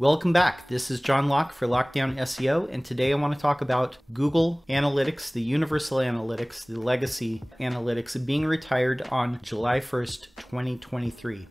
Welcome back. This is John Locke for Lockedown SEO, and today I want to talk about Google Analytics, the Universal Analytics, the Legacy Analytics being retired on July 1st, 2023.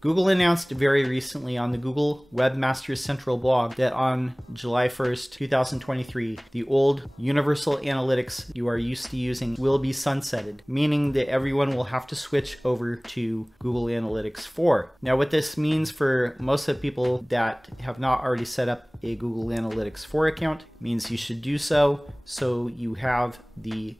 Google announced very recently on the Google Webmaster Central blog that on July 1st, 2023, the old Universal Analytics you are used to using will be sunsetted, meaning that everyone will have to switch over to Google Analytics 4. Now, what this means for most of the people that have not already set up a Google Analytics 4 account means you should do so so you have the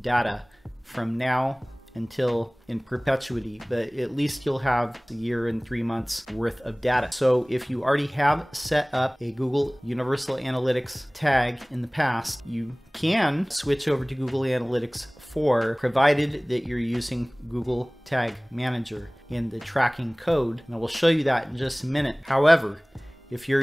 data from now until in perpetuity, but at least you'll have a year and three months worth of data. So if you already have set up a Google Universal Analytics tag in the past, you can switch over to Google Analytics 4, provided that you're using Google Tag Manager in the tracking code. And I will show you that in just a minute. However, if you're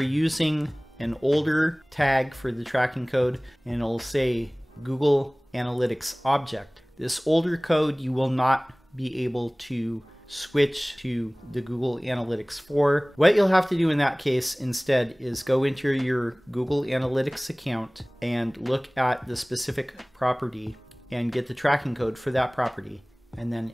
using an older tag for the tracking code and it'll say Google Analytics object, this older code you will not be able to switch to the Google Analytics 4. What you'll have to do in that case instead is go into your Google Analytics account and look at the specific property and get the tracking code for that property and then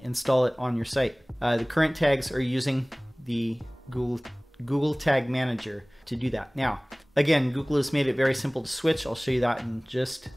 install it on your site. Uh, the current tags are using the Google, Google Tag Manager to do that. Now, again, Google has made it very simple to switch. I'll show you that in just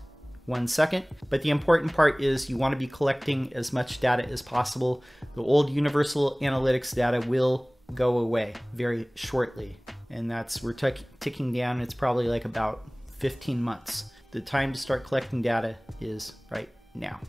one second. But the important part is you want to be collecting as much data as possible. The old Universal Analytics data will go away very shortly. And that's, we're ticking down, it's probably like about 15 months. The time to start collecting data is right now.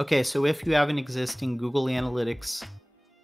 Okay, so if you have an existing Google Analytics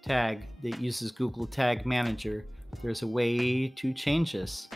tag that uses Google Tag Manager, there's a way to change this.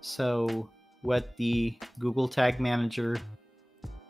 So what the Google Tag Manager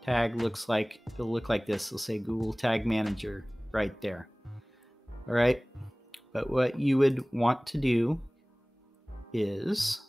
tag looks like, it'll look like this. It'll say Google Tag Manager right there. All right. But what you would want to do is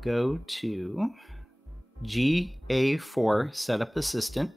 go to GA4 Setup Assistant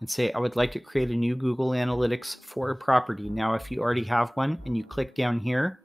and say, I would like to create a new Google Analytics 4 property. Now, if you already have one and you click down here,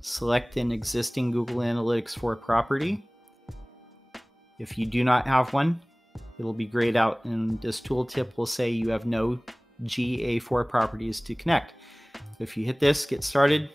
select an existing Google Analytics 4 property, if you do not have one, it'll be grayed out and this tooltip will say you have no GA4 properties to connect. If you hit this, get started,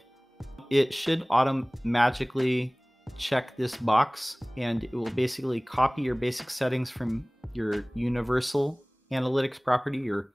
it should automatically check this box and it will basically copy your basic settings from your universal analytics property, your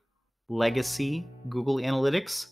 legacy Google Analytics.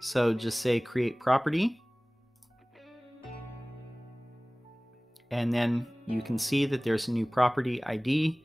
So just say create property and then you can see that there's a new property ID.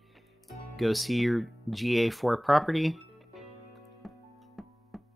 Go see your GA4 property.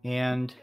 And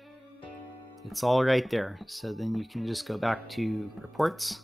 it's all right there. So then you can just go back to reports.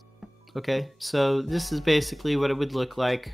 Okay, so this is basically what it would look like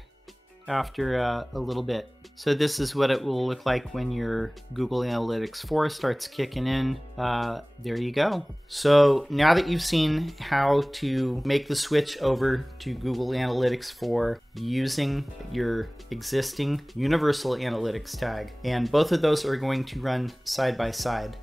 after uh, a little bit. So this is what it will look like when your Google Analytics 4 starts kicking in. Uh, there you go. So now that you've seen how to make the switch over to Google Analytics 4 using your existing Universal Analytics tag, and both of those are going to run side by side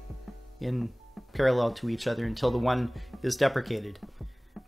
in parallel to each other until the one is deprecated.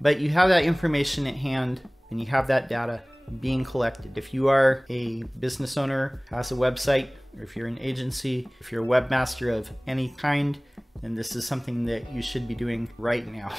But you have that information at hand and you have that data being collected. If you are a business owner, has a website, or if you're an agency, if you're a webmaster of any kind, then this is something that you should be doing right now.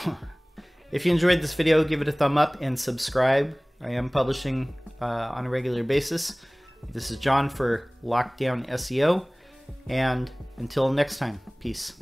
if you enjoyed this video, give it a thumb up and subscribe. I am publishing uh, on a regular basis. This is John for Lockedown SEO, and until next time, peace.